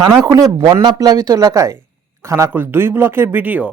খানাকুলে বন্যা প্লাবিত এলাকায় খানাকুল দুই ব্লকের বিডিও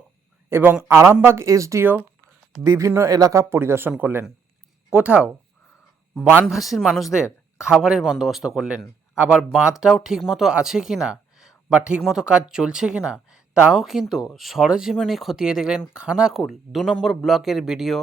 এবং আরামবাগ এসডিও বিভিন্ন এলাকা পরিদর্শন করলেন। কোথাও বানভাসীর মানুষদের খাবারের বন্দোবস্ত করলেন। আবার বাঁধটাও ঠিকমতো আছে কি না বা ঠিকমতো কাজ চলছে কি না তাও কিন্তু সরজীবনে খতিয়ে দেখলেন খানাকুল দু নম্বর ব্লকের বিডিও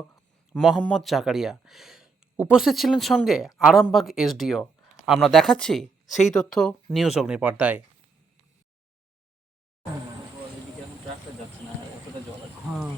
মোহাম্মদ জাকারিয়া। উপস্থিত ছিলেন সঙ্গে আরামবাগ এসডিও। আমরা দেখাচ্ছি সেই তথ্য নিউজ অগ্নিপর্দায়। হ্যাঁ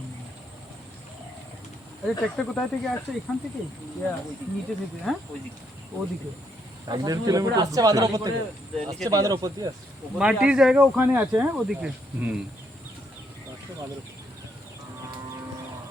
আরে ট্র্যাক্টর কোথায় থেকে আসছে এখান থেকে ইয়া, নিচে থেকে হ্যাঁ ওদিকে আসছে বাঁধের ওপর থেকে আসছে বাঁধের ওপর দিয়ে আসছে মাটির জায়গা ওখানে আছে হ্যাঁ ওদিকে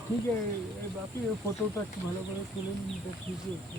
ঠিক আছে এ বাপি ওই ফটোটা একটু ভালো করে তুলে নিন তো ঠিকই আছে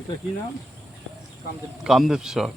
এটা কি নাম কামদেব শখ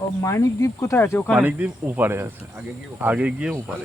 ও মানিকদ্বীপ কোথায় আছে? ওখানে? মানিকদ্বীপ ওপারে আছে। আগে গিয়ে উপারে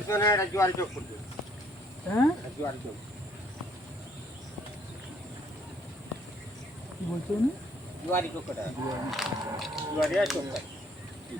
হ্যাঁ? বলছো উনি জুয়ারি চক মানে এই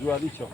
জুয়ারি আছে। চক।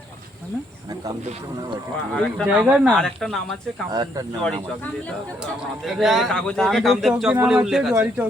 কাগজে কামদেব চক বলে উল্লেখ আছে।